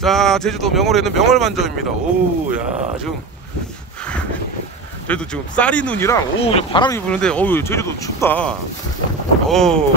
자 제주도 명월에 있는 명월반점입니다. 오야 지금. 제주도 지금 쌀이 눈이랑 오 바람이 부는데 어우 제주도 춥다. 어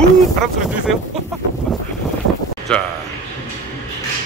우, 바람 소리 들리세요? 자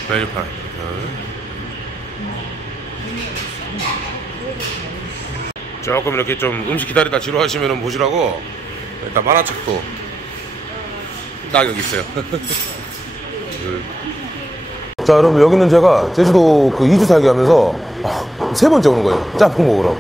메뉴판. 조금 이렇게 좀 음식 기다리다 지루하시면 보시라고 일단 만화책도 딱 여기 있어요. 자 여러분 여기는 제가 제주도 그 2주 살기 하면서 아, 세 번째 오는 거예요. 짬뽕 먹으러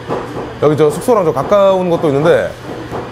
여기 저 숙소랑 좀 가까운 것도 있는데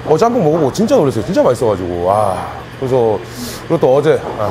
어 짬뽕 먹어보고 진짜 놀랐어요. 진짜 맛있어가지고. 와 그래서 그리고 또 어제 아,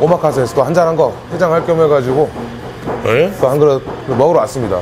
오마카세에서 또 한잔한 거 해장할 겸 해가지고 또 한 그릇 먹으러 왔습니다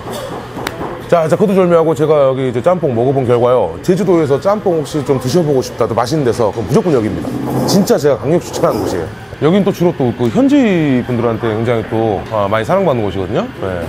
자, 자, 그도절미하고 제가 여기 이제 짬뽕 먹어본 결과요. 제주도에서 짬뽕 혹시 좀 드셔보고 싶다, 또 맛있는 데서, 그럼 무조건 여기입니다. 진짜 제가 강력 추천하는 곳이에요. 여긴 또 주로 또 그 현지 분들한테 굉장히 또 아, 많이 사랑받는 곳이거든요. 네. 네.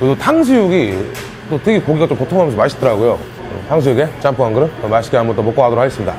그리고 탕수육이 또 되게 고기가 좀 보통하면서 맛있더라고요. 네, 탕수육에 짬뽕 한 그릇 맛있게 한번 또 먹고 가도록 하겠습니다.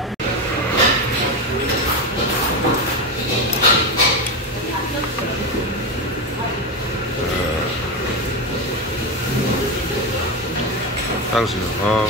탕수육. 어.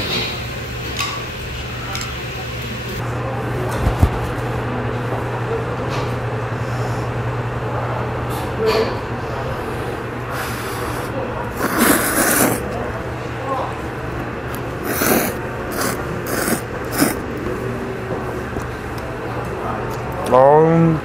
음.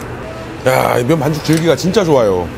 야, 이면 반죽 질기가 진짜 좋아요.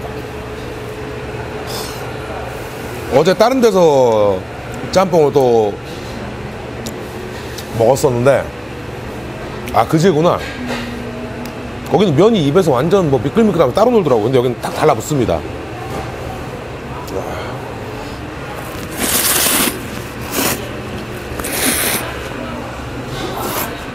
어제 다른 데서 짬뽕을 또 먹었었는데 아 그제구나. 거기는 면이 입에서 완전 뭐 미끌미끌하면 따로 놀더라고 근데 여기는 딱 달라붙습니다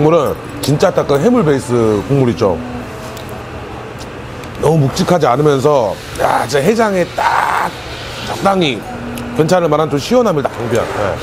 국물은 진짜 따끈 해물 베이스 국물 있죠. 너무 묵직하지 않으면서 야, 진짜 해장에 딱 적당히 괜찮을 만한 좀 시원함을 딱 경비한. 예.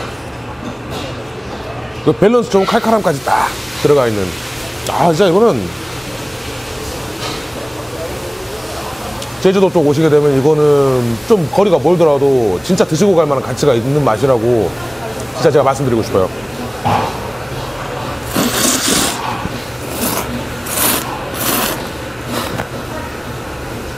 그 밸런스 좋은 칼칼함까지 딱 들어가 있는. 아, 진짜 이거는 제주도 쪽 오시게 되면 이거는 좀 거리가 멀더라도 진짜 드시고 갈 만한 가치가 있는 맛이라고 진짜 제가 말씀드리고 싶어요.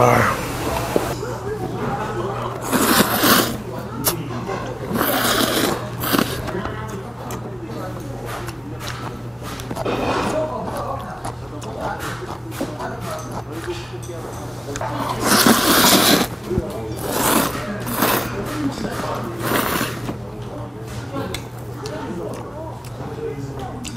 아,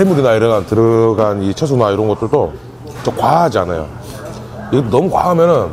해물이나 이런 들어간 이 채소나 이런 것들도 좀 과하지 않아요. 이거 너무 과하면은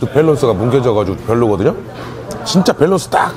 또 밸런스가 뭉개져 가지고 별로거든요. 진짜 밸런스 딱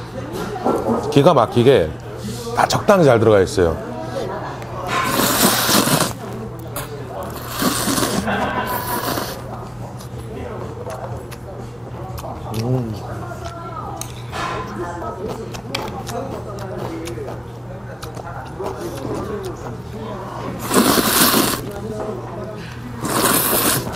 기가 막히게 다 적당히 잘 들어가 있어요. 음.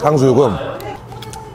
탕수육은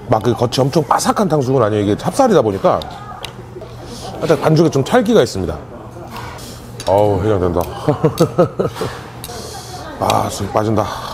막 그 겉이 엄청 바삭한 탕수육은 아니에요. 이게 찹쌀이다 보니까. 일단 반죽에 좀 찰기가 있습니다. 어우 해장된다. 아, 술 빠진다.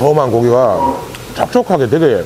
더만 고기가 촉촉하게 되게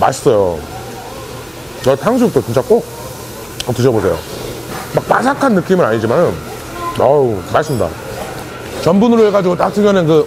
맛있어요. 저 탕수육도 진짜 꼭 드셔보세요. 막 바삭한 느낌은 아니지만은, 어우, 맛있습니다. 전분으로 해가지고 딱 튀겨낸 그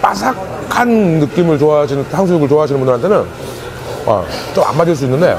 바삭한 느낌을 좋아하시는, 탕수육을 좋아하시는 분들한테는, 아, 좀안 맞을 수 있는데,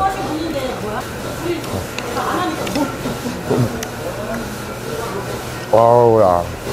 와우, 야.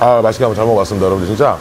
아, 맛있게 한번 잘 먹어봤습니다. 여러분들 진짜.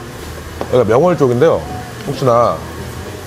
여기가 명월 쪽인데요. 혹시나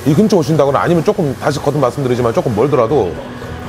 이 근처 오신다거나 아니면 조금 다시 거듭 말씀드리지만 조금 멀더라도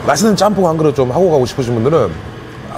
맛있는 짬뽕 한 그릇 좀 하고 가고 싶으신 분들은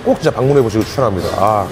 꼭 진짜 방문해 보시길 추천합니다. 아,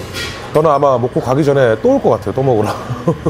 저는 아마 먹고 가기 전에 또 올 것 같아요. 또 먹으러.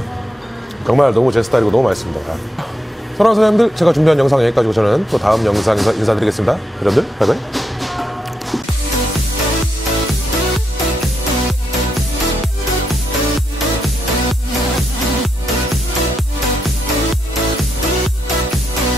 정말 너무 제 스타일이고 너무 맛있습니다. 사랑하는 사장님들, 제가 준비한 영상 여기까지고 저는 또 다음 영상에서 인사드리겠습니다. 여러분들, 바이바이.